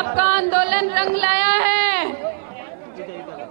आपका आंदोलन रंग लाया है।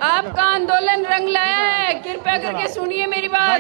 आपका आंदोलन रंग लाया है। कृपया करके सुनिए मेरी बात।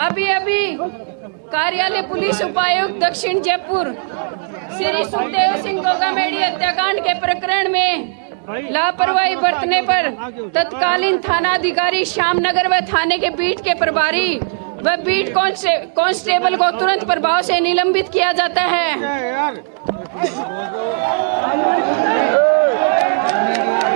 अभी अभी कार्यालय पुलिस उपायुक्त दक्षिण जयपुर, श्री सुखदेव सिंह गोगामेड़ी हत्याकांड के प्रकरण में लापरवाही बरतने पर तत्कालीन थाना अधिकारी श्यामनगर व थाने के बीट के प्रभारी व बीट कांस्टे- कांस्टेबल को तुरंत प्रभाव से निलंबित किया जाता है।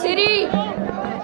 श्री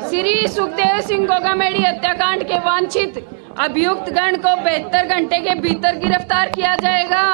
श्री सुखदेव सिंह गोगामेड़ी हत्याकांड के वांछित अभियुक्त गण को बेहतर घंटे के भीतर गिरफ़्तार किया जाएगा।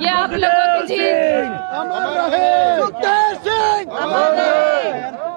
ये आप लोगों की जीत।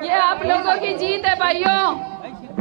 ये आप लोगों की जीत है भाइयों।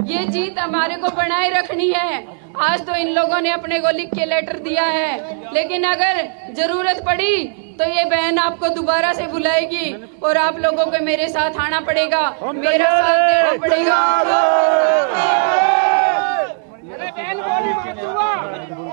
ये जीत हमारे को बनाए रखनी है। आज तो इन लोगों ने अपने को लिख के लेटर दिया है। लेकिन अगर ज़रूरत पड़ी तो ये बहन आपको दोबारा से बुलाएगी और आप लोगों को मेरे साथ आना पड़ेगा। मेरा साथ देना पड़ेगा।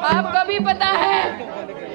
आपको भी पता है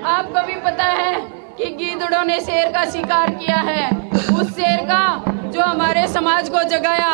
आपको भी पता है कि गीदड़ों ने शेर का शिकार किया है। उस शेर का जो हमारे समाज को जगाया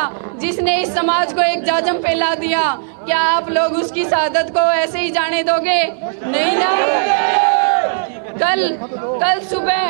जिसने इस समाज को एक जाजम फैला दिया। क्या आप लोग उसकी शहादत को ऐसे ही जाने दोगे? नहीं ना? कल कल सुबह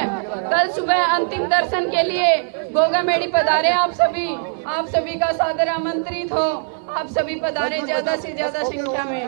कल सुबह अंतिम दर्शन के लिए गोगा मेड़ी पधारे आप सभी। आप सभी का सादर आमंत्रित हो। आप सभी पधारे ज़्यादा से ज़्यादा संख्या में।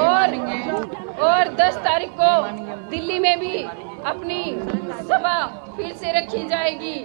और और 10 तारीख को दिल्ली में भी अपनी सभा फिर से रखी जाएगी।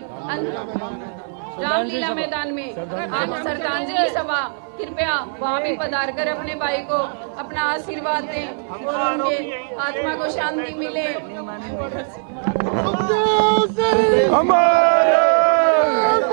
रामलीला मैदान में आज श्रद्धांजलि सभा। कृपया वहाँ भी पधार कर अपने भाई को अपना आशीर्वाद दें और उनके आत्मा को शांति मिले।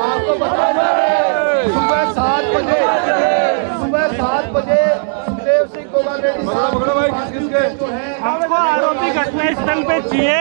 आपको सुबह सात बजे सुबह सात बजे हमको आरोपी घटनास्थल पे चाहिए।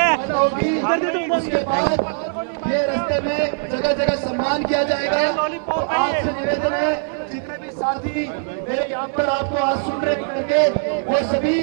ये रास्ते में जगह जगह सम्मान किया जाएगा। आपसे निवेदन है जितने भी साथी मेरे यहाँ पर आपको आज सुन रहे करके वो सभी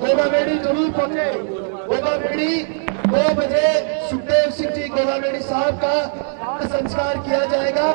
गोगामेड़ी ज़रूर पहुँचे। गोगामेड़ी दो बजे सुखदेव सिंह जी गोगामेड़ी साहब का संस्कार किया जाएगा।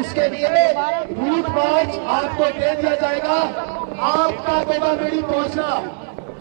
उसके लिए रूट मार्च आपको दे दिया जाएगा। आपका गोगामेड़ी पहुँचना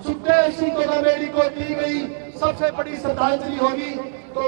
सुखदेव सिंह गोगामेड़ी को दी गई सबसे बड़ी श्रद्धांजलि होगी। तो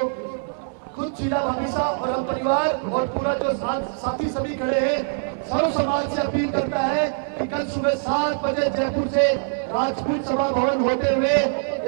खुद जिला भाविसा और हम परिवार और पूरा जो साथ, साथी सभी खड़े हैं सर्व समाज से अपील करता है कि कल सुबह सात बजे जयपुर से राजपूत सभा भवन होते हुए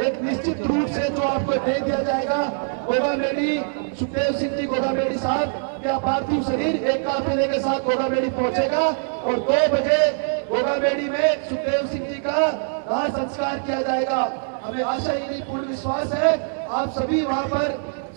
एक निश्चित रूप से जो आपको दे दिया जाएगा गोगामेड़ी सुखदेव सिंह जी गोगामेड़ी साहब का पार्थिव शरीर एक काफिले के साथ गोगामेड़ी पहुंचेगा? और दो बजे गोगामेड़ी में सुखदेव सिंह जी का दाह संस्कार किया जाएगा। हमें आशा ही पूर्ण विश्वास है। आप सभी वहाँ पर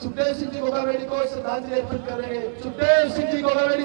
सुखदेव सिंह जी गोगामेड़ी को श्रद्धांजलि अर्पित करेंगे सुखदेव सिंह जी गोगामेड़ी